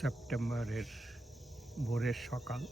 সেপ্টেম্বরের ভোরের সকাল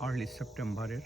আর্লি সেপ্টেম্বরের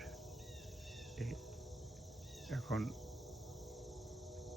এখন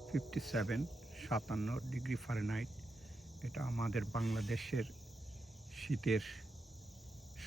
ফিফটি সেভেন সাতান্ন ডিগ্রি ফারেনহাইট এটা আমাদের বাংলাদেশের শীতের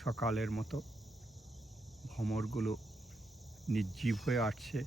সকালের মতো ভ্রমরগুলো নির্জীব হয়ে আসছে।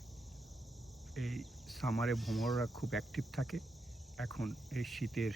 এই সামারে ভ্রমররা খুব অ্যাক্টিভ থাকে। এখন এই শীতের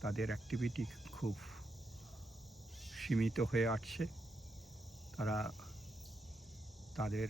তাদের অ্যাক্টিভিটি খুব সীমিত হয়ে আসছে তারা তাদের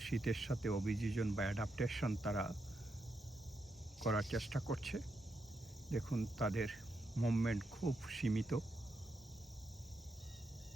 শীতের সাথে অভিযোজন বা অ্যাডাপ্টেশন তারা করার চেষ্টা করছে। দেখুন, তাদের মুভমেন্ট খুব সীমিত।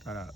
তারা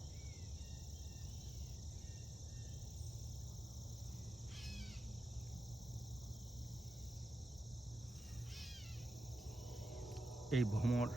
এই ভ্রমর।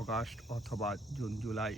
অগাস্ট অথবা জুন, জুলাই।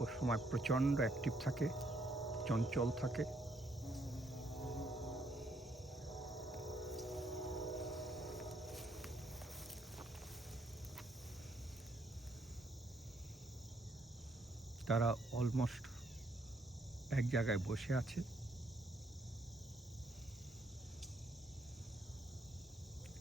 ও সময় প্রচণ্ড অ্যাক্টিভ থাকে, চঞ্চল থাকে। তারা অলমোস্ট এক জায়গায় বসে আছে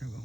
এবং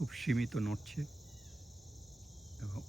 খুব সীমিত নড়ছে এবং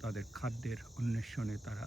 তাদের খাদ্যের অন্বেষণে তারা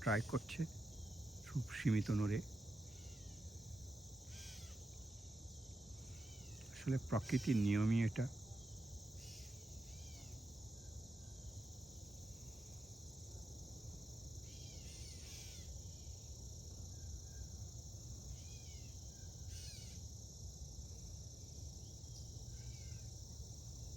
ট্রাই করছে খুব সীমিত নড়ে। আসলে প্রকৃতির নিয়মই এটা।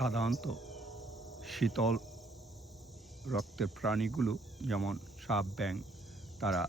সাধারণত শীতল রক্তের প্রাণীগুলো যেমন সাপ ব্যাং তারা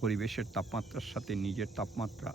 পরিবেশের তাপমাত্রার সাথে নিজের তাপমাত্রা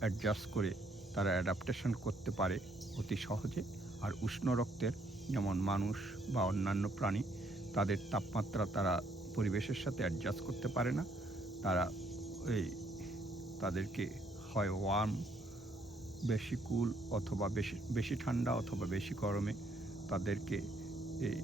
অ্যাডজাস্ট করে তারা অ্যাডাপ্টেশন করতে পারে অতি সহজে। আর উষ্ণ রক্তের যেমন মানুষ বা অন্যান্য প্রাণী, তাদের তাপমাত্রা তারা পরিবেশের সাথে অ্যাডজাস্ট করতে পারে না। তারা এই তাদেরকে হয় ওয়ার্ম বেশি কুল অথবা বেশি বেশি ঠান্ডা অথবা বেশি গরমে তাদেরকে এই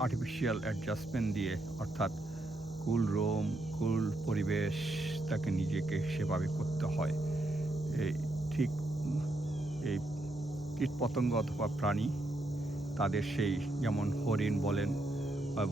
আর্টিফিশিয়াল অ্যাডজাস্টমেন্ট দিয়ে অর্থাৎ কুল রোম, কুল পরিবেশ তাকে নিজেকে সেভাবে করতে হয়। এই ঠিক এই কীটপতঙ্গ অথবা প্রাণী তাদের সেই যেমন হরিণ বলেন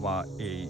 বা এই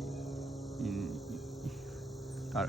তার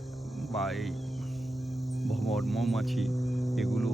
বা এই ভ্রমর মৌমাছি এগুলো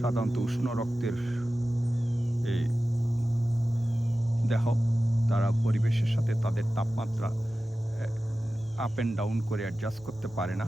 সাধারণত উষ্ণ রক্তের দেহ। তারা পরিবেশের সাথে তাদের তাপমাত্রা আপ অ্যান্ড ডাউন করে অ্যাডজাস্ট করতে পারে না।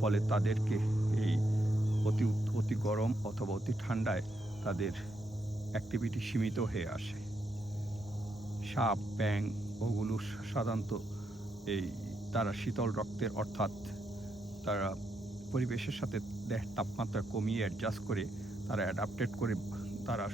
ফলে তাদেরকে এই অতি অতি গরম অথবা অতি ঠান্ডায় তাদের অ্যাক্টিভিটি সীমিত হয়ে আসে। সাপ ব্যাং ওগুলো সাধারণত এই, তারা শীতল রক্তের, অর্থাৎ তারা পরিবেশের সাথে দেহ তাপমাত্রা কমিয়ে অ্যাডজাস্ট করে তারা অ্যাডাপ্টেড করে তারা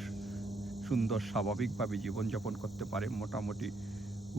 সুন্দর স্বাভাবিকভাবে জীবনযাপন করতে পারে মোটামুটি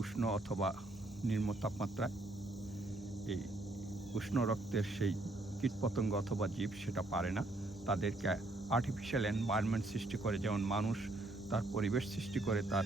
উষ্ণ অথবা নিম্ন তাপমাত্রায়। এই উষ্ণ রক্তের সেই কীটপতঙ্গ অথবা জীব সেটা পারে না। তাদেরকে আর্টিফিশিয়াল এনভায়রনমেন্ট সৃষ্টি করে, যেমন মানুষ তার পরিবেশ সৃষ্টি করে, তার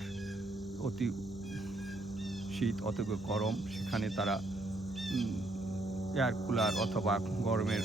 অতি শীত অথবা গরম, সেখানে তারা এয়ার কুলার অথবা গরমের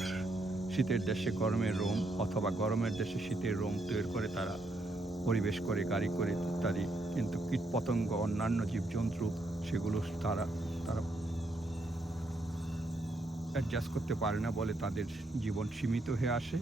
শীতের দেশে গরমের রোম অথবা গরমের দেশে শীতের রোম তৈরি করে তারা। পরিবেশ করে, গাড়ি করে ইত্যাদি। কিন্তু কীট পতঙ্গ অন্যান্য জীবজন্তু, সেগুলো তারা তারা অ্যাডজাস্ট করতে পারে না বলে তাদের জীবন সীমিত হয়ে আসে।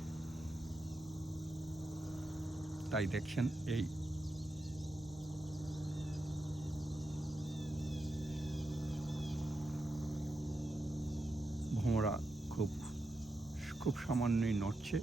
তাই দেখছেন এই ভোমরা খুব খুব সামান্যই নড়ছে,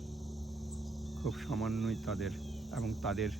খুব সামান্যই তাদের এবং তাদের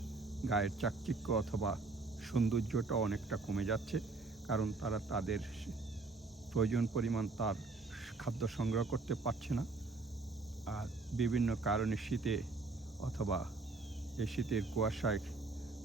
গায়ের চাকচিক্য অথবা সৌন্দর্যটা অনেকটা কমে যাচ্ছে, কারণ তারা তাদের প্রয়োজন পরিমাণ তার খাদ্য সংগ্রহ করতে পারছে না। আর বিভিন্ন কারণে শীতে অথবা এই শীতের কুয়াশায়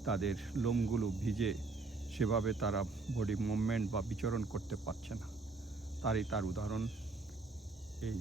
তাদের লোমগুলো ভিজে সেভাবে তারা বডি মুভমেন্ট বা বিচরণ করতে পারছে না। তারই তার উদাহরণ এই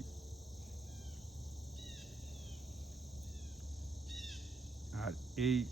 আর এই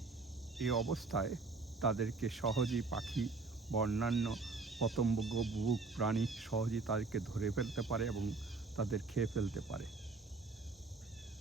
এই অবস্থায় তাদেরকে সহজেই পাখি বা অন্যান্য পতঙ্গ বুক, প্রাণী সহজেই তাদেরকে ধরে ফেলতে পারে এবং তাদের খেয়ে ফেলতে পারে।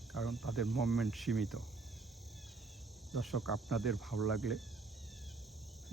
কারণ তাদের মুভমেন্ট সীমিত। দর্শক, আপনাদের ভালো লাগলে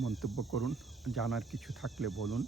মন্তব্য করুন, জানার কিছু থাকলে বলুন।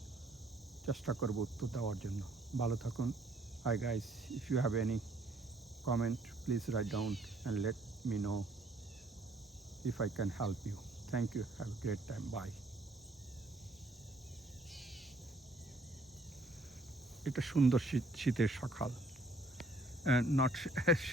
চেষ্টা করব উত্তর দেওয়ার জন্য। ভালো থাকুন। Hi guys if you have any comment please write down and let me know if I can help you. Thank you. Have a great time. Bye. এটা সুন্দর শীত, শীতের সকাল নট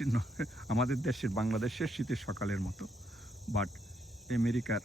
আমাদের দেশের, বাংলাদেশের শীতের সকালের মতো বাট আমেরিকার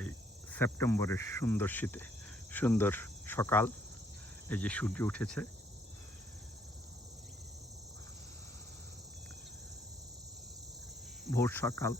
এই সেপ্টেম্বরের সুন্দর শীতে, সুন্দর সকাল এই যে সূর্য উঠেছে ভোর সকাল